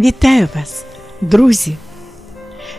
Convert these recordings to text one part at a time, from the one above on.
Вітаю вас, друзі!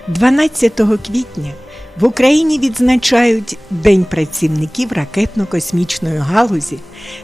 12 квітня в Україні відзначають День працівників ракетно-космічної галузі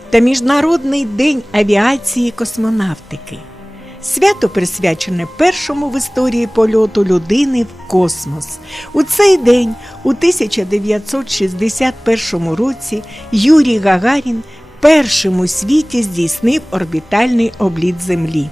та Міжнародний день авіації і космонавтики. Свято присвячене першому в історії польоту людини в космос. У цей день, у 1961 році, Юрій Гагарін першим у світі здійснив орбітальний обліт Землі.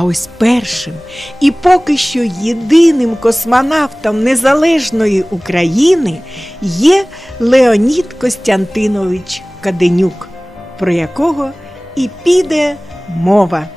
А ось першим і поки що єдиним космонавтом Незалежної України є Леонід Костянтинович Каденюк, про якого і піде мова.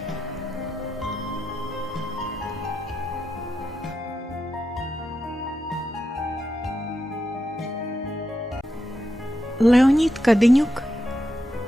Леонід Каденюк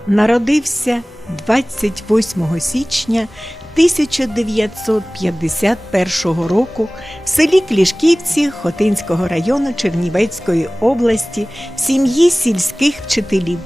народився 28 січня 1951 року в селі Клішківці Хотинського району Чернівецької області в сім'ї сільських вчителів.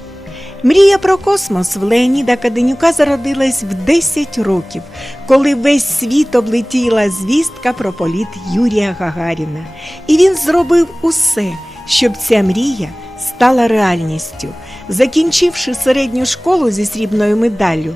Мрія про космос в Леоніда Каденюка зародилась в 10 років, коли весь світ облетіла звістка про політ Юрія Гагаріна. І він зробив усе, щоб ця мрія стала реальністю. Закінчивши середню школу зі срібною медаллю,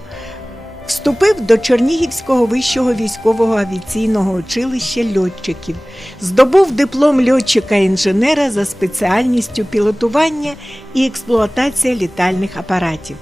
вступив до Чернігівського вищого військового авіаційного училища льотчиків, здобув диплом льотчика-інженера за спеціальністю пілотування і експлуатація літальних апаратів.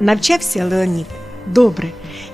Навчався Леонід добре,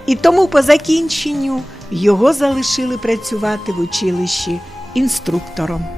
і тому по закінченню його залишили працювати в училищі інструктором.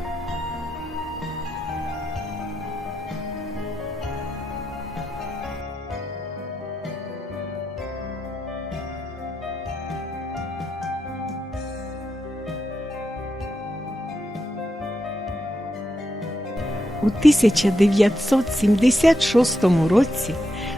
У 1976 році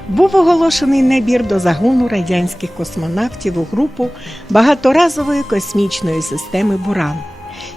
був оголошений набір до загону радянських космонавтів у групу багаторазової космічної системи Буран.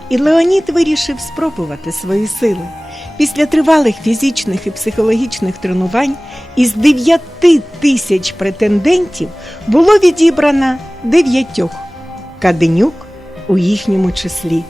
І Леонід вирішив спробувати свої сили. Після тривалих фізичних і психологічних тренувань із 9 тисяч претендентів було відібрано дев'ятьох. Каденюк у їхньому числі.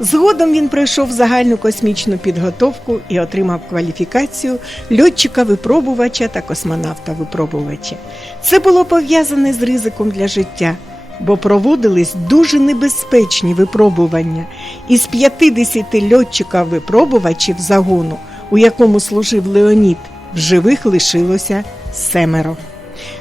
Згодом він пройшов загальну космічну підготовку і отримав кваліфікацію льотчика-випробувача та космонавта-випробувача. Це було пов'язане з ризиком для життя, бо проводились дуже небезпечні випробування. Із 50 льотчиків-випробувачів загону, у якому служив Леонід, в живих лишилося семеро.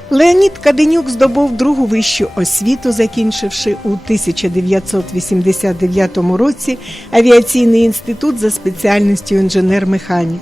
Леонід Каденюк здобув другу вищу освіту, закінчивши у 1989 році авіаційний інститут за спеціальністю інженер-механік.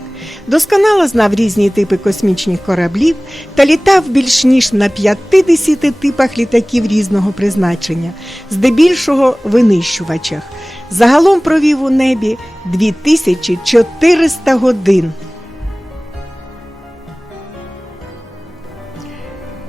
Досконало знав різні типи космічних кораблів та літав більш ніж на 50 типах літаків різного призначення, здебільшого винищувачах. Загалом провів у небі 2400 годин.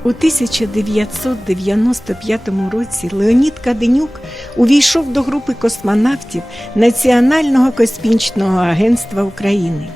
У 1995 році Леонід Каденюк увійшов до групи космонавтів Національного космічного агентства України.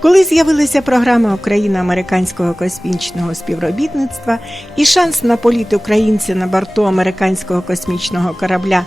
Коли з'явилася програма Україно-американського космічного співробітництва і шанс на політ українця на борту американського космічного корабля,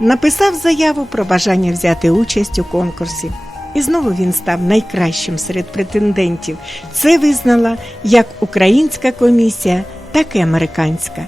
написав заяву про бажання взяти участь у конкурсі. І знову він став найкращим серед претендентів. Це визнала як Українська комісія так і американська.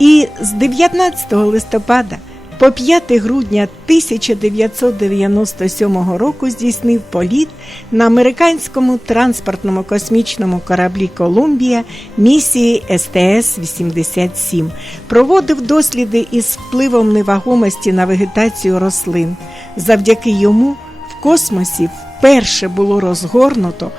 І з 19 листопада по 5 грудня 1997 року здійснив політ на американському транспортному космічному кораблі Колумбія місії СТС-87, проводив досліди із впливом невагомості на вегетацію рослин. Завдяки йому в космосі вперше було розгорнуто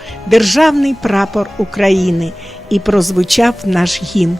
державний прапор України і прозвучав наш гімн.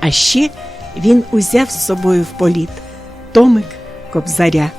А ще він узяв з собою в політ Томик Кобзаря.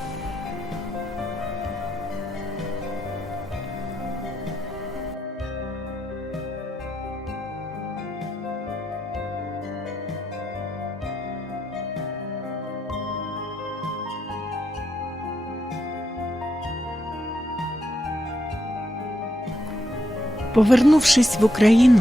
Повернувшись в Україну,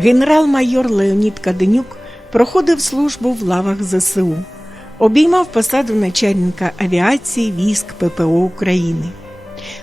генерал-майор Леонід Каденюк проходив службу в лавах ЗСУ. Обіймав посаду начальника авіації військ ППО України.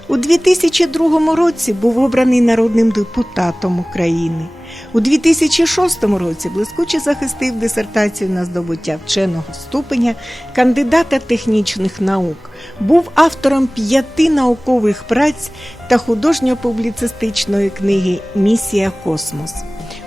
У 2002 році був обраний народним депутатом України. У 2006 році блискуче захистив дисертацію на здобуття вченого ступеня кандидата технічних наук. Був автором п'яти наукових праць та художньо-публіцистичної книги Місія Космос.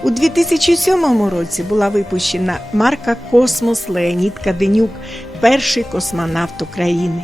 У 2007 році була випущена марка Космос Леонід Каденюк, перший космонавт України.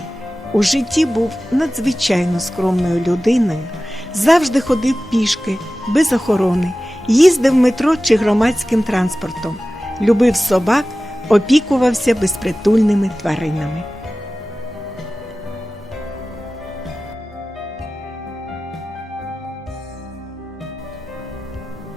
У житті був надзвичайно скромною людиною, завжди ходив пішки, без охорони, їздив метро чи громадським транспортом, любив собак, опікувався безпритульними тваринами.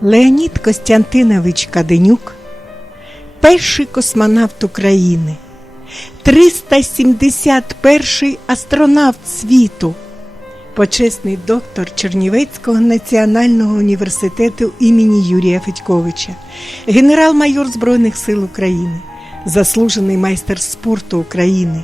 Леонід Костянтинович Каденюк перший космонавт України, 371 астронавт світу, почесний доктор Чернівецького національного університету імені Юрія Федьковича, генерал-майор Збройних сил України, заслужений майстер спорту України,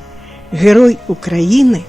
Герой України.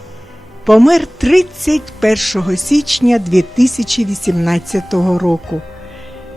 Помер 31 січня 2018 року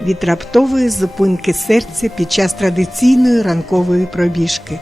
від раптової зупинки серця під час традиційної ранкової пробіжки,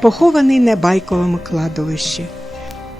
похований на байковому кладовищі.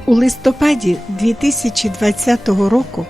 У листопаді 2020 року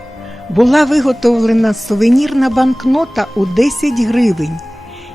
була виготовлена сувенірна банкнота у 10 гривень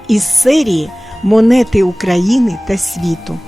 із серії Монети України та світу.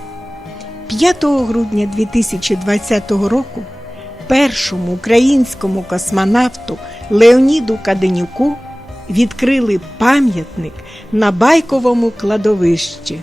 5 грудня 2020 року першому українському космонавту Леоніду Каденюку відкрили пам'ятник на байковому кладовищі.